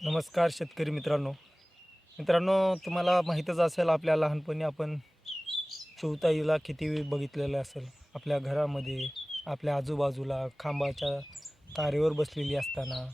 नमस्कार शेतकरी मित्रांनो. मित्रांनो तुम्हाला माहीतच असेल आपल्या लहानपणी आपण चौताईला किती वेळ बघितलेलं असेल. आपल्या घरामध्ये आपल्या आजूबाजूला खांबाच्या तारेवर बसलेली असताना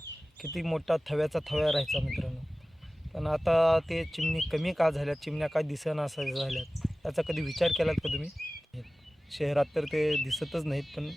किती मोठा थव्याचा थव्या राहायचा मित्रांनो. पण आता ते चिमणी कमी का झाल्यात चिमण्या काय दिसेना असं झाल्यात याचा कधी विचार केलात का तुम्ही? शहरात तर ते दिसतच नाहीत पण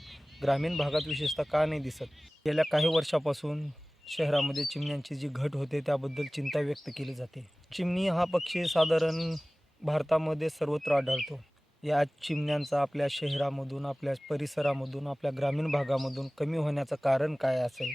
ग्रामीण भागात विशेषतः का नाही दिसत? गेल्या काही वर्षापासून शहरामध्ये चिमण्यांची जी घट होते त्याबद्दल चिंता व्यक्त केली जाते. चिमणी हा पक्षी साधारण भारतामध्ये सर्वत्र आढळतो. या चिमण्यांचा आपल्या शहरामधून आपल्या परिसरामधून आपल्या ग्रामीण भागामधून कमी होण्याचं कारण काय असेल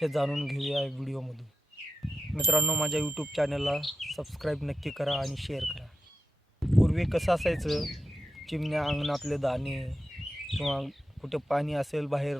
हे जाणून घेऊया व्हिडिओमधून. मित्रांनो माझ्या यूट्यूब चॅनलला सबस्क्राईब नक्की करा आणि शेअर करा. पूर्वी कसं असायचं चिमण्या अंगणातले दाणे किंवा कुठे पाणी असेल बाहेर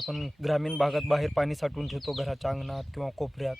आपण ग्रामीण भागात बाहेर पाणी साठवून ठेवतो घराच्या अंगणात किंवा कोपऱ्यात.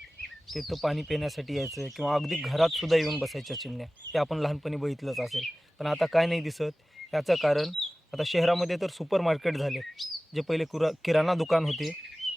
तिथं पाणी पिण्यासाठी यायचं किंवा अगदी घरातसुद्धा येऊन बसायच्या चिमण्या. हे आपण लहानपणी बघितलंच असेल. पण आता काय नाही दिसत. याचं कारण आता शहरामध्ये तर सुपर मार्केट झाले. जे पहिले कुरा किराणा दुकान होते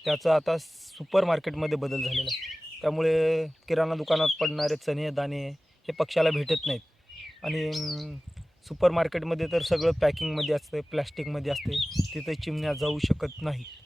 त्याचं आता सुपर मार्केटमध्ये बदल झालेला आहे. त्यामुळे किराणा दुकानात पडणारे चणे दाणे हे पक्षाला भेटत नाहीत. आणि सुपर मार्केटमध्ये तर सगळं पॅकिंगमध्ये असतं प्लॅस्टिकमध्ये असते. तिथे चिमण्या जाऊ शकत नाहीत.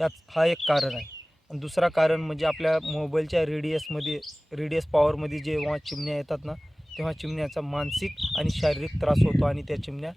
याच हा एक कारण आहे. आणि दुसरा कारण म्हणजे आपल्या मोबाईलच्या रेडियसमध्ये रेडियस पॉवरमध्ये जेव्हा चिमण्या येतात ना तेव्हा चिमण्याचा मानसिक आणि शारीरिक त्रास होतो आणि त्या चिमण्या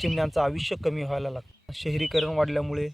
चिमण्यांचं आयुष्य कमी व्हायला लागतं. शहरीकरण वाढल्यामुळे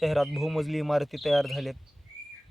शहरात बहुमजली इमारती तयार झाल्यात.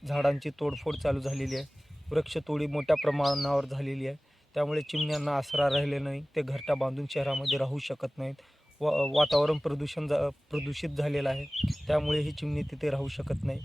झाडांची तोडफोड चालू झालेली आहे. वृक्षतोडी मोठ्या प्रमाणावर झालेली आहे. त्यामुळे चिमण्यांना आसरा राहिले नाही. ते घरटा बांधून शहरामध्ये राहू शकत नाहीत. वा वातावरण प्रदूषण जा प्रदूषित झालेलं आहे. त्यामुळे ही चिमणी तिथे राहू शकत नाही.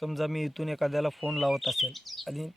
समजा मी इथून एखाद्याला फोन लावत असेल आणि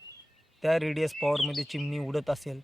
त्या रेडियस पॉवरमध्ये चिमणी उडत असेल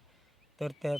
तर त्या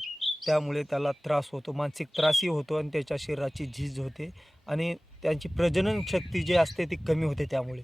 त्यामुळे त्याला त्रास होतो. मानसिक त्रासही होतो आणि त्याच्या शरीराची झीज होते आणि त्यांची प्रजनन शक्ती जी असते ती कमी होते त्यामुळे.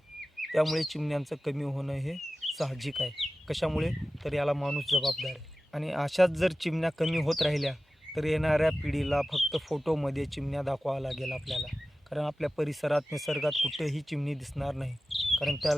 त्यामुळे चिमण्यांचं कमी होणं हे साहजिक आहे. कशामुळे? तर याला माणूस जबाबदार आहे. आणि अशाच जर चिमण्या कमी होत राहिल्या तर येणाऱ्या पिढीला फक्त फोटोमध्ये चिमण्या दाखवावं लागेल आपल्याला. कारण आपल्या परिसरात निसर्गात कुठेही चिमणी दिसणार नाही. कारण त्या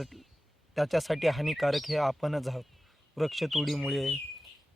त्याच्यासाठी हानिकारक हे आपणच आहोत. वृक्षतोडीमुळे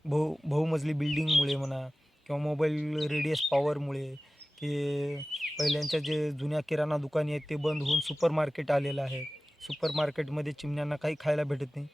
बहु बहुमजली बिल्डिंगमुळे म्हणा किंवा मोबाईल रेडियस पॉवरमुळे की पहिल्यांच्या जे जुन्या किराणा दुकाने आहेत ते बंद होऊन सुपर मार्केट आलेलं आहे. सुपर मार्केटमध्ये चिमण्यांना काही खायला भेटत नाही.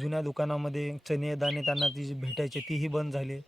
जुन्या दुकानामध्ये चणे दाणे त्यांना ती जी भेटायचे तीही बंद झाले.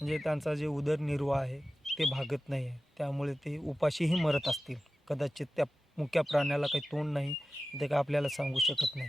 म्हणजे त्यांचा जे उदरनिर्वाह आहे ते भागत नाही आहे. त्यामुळे ते उपाशीही मरत असतील. कदाचित त्या मुक्या प्राण्याला काही तोंड नाही ते काय आपल्याला सांगू शकत नाही.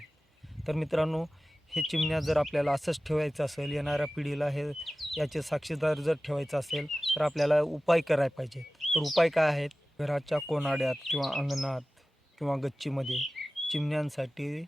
तर मित्रांनो हे चिमण्या जर आपल्याला असंच ठेवायचं असेल येणाऱ्या पिढीला हे याचे साक्षीदार जर ठेवायचं असेल तर आपल्याला उपाय करायला पाहिजे. तर उपाय काय आहेत? घराच्या कोनाड्यात किंवा अंगणात किंवा गच्चीमध्ये चिमण्यांसाठी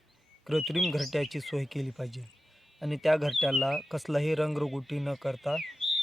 कृत्रिम घरट्याची सोय केली पाहिजे. आणि त्या घरट्याला कसलाही रंगरगुटी न करता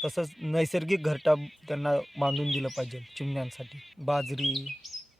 तसंच नैसर्गिक घरटा त्यांना बांधून दिलं पाहिजे चिमण्यांसाठी. बाजरी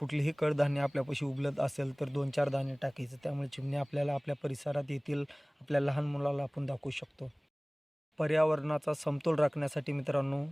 कुठलीही कडधान्य आपल्यापाशी उपलब्ध असेल तर दोन चार दाणे टाकायचं. त्यामुळे चिमण्या आपल्याला आपल्या परिसरात येतील आपल्या लहान मुलाला आपण दाखवू शकतो. पर्यावरणाचा समतोल राखण्यासाठी मित्रांनो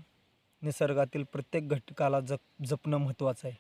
निसर्गातील प्रत्येक घटकाला जप जपणं महत्त्वाचं आहे.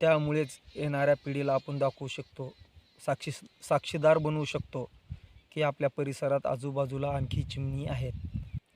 त्यामुळेच येणाऱ्या पिढीला आपण दाखवू शकतो साक्षी साक्षीदार बनवू शकतो की आपल्या परिसरात आजूबाजूला आणखी चिमणी आहेत.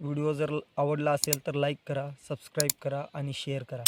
व्हिडिओ जर आवडला असेल तर लाईक करा सबस्क्राईब करा आणि शेअर करा.